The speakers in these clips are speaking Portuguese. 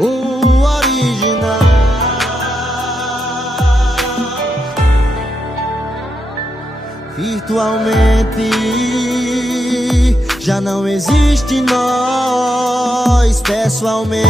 o original. Virtualmente já não existe nós, pessoalmente.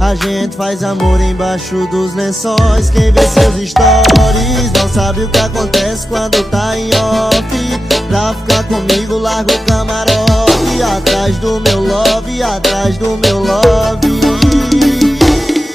A gente faz amor embaixo dos lençóis. Quem vê seus stories não sabe o que acontece quando tá em off. Pra ficar comigo, largo o camarote atrás do love, atrás do meu love.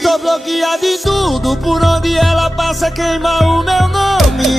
Tô bloqueado em tudo, por onde ela passa queima o meu nome.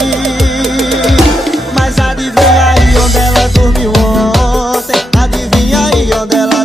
Mas adivinha aí onde ela dormiu ontem? Adivinha aí onde ela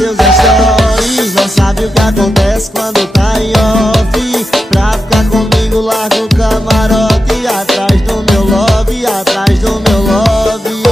seus stories. Não sabe o que acontece quando tá em off. Pra ficar comigo lá no camarote. Atrás do meu love, atrás do meu love.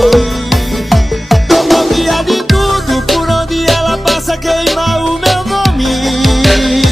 Tô bloqueado de tudo, por onde ela passa queima o meu nome.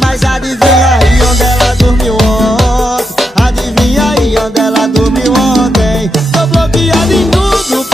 Mas adivinha aí onde ela dormiu ontem? Adivinha aí onde ela dormiu ontem? Tô bloqueado em tudo,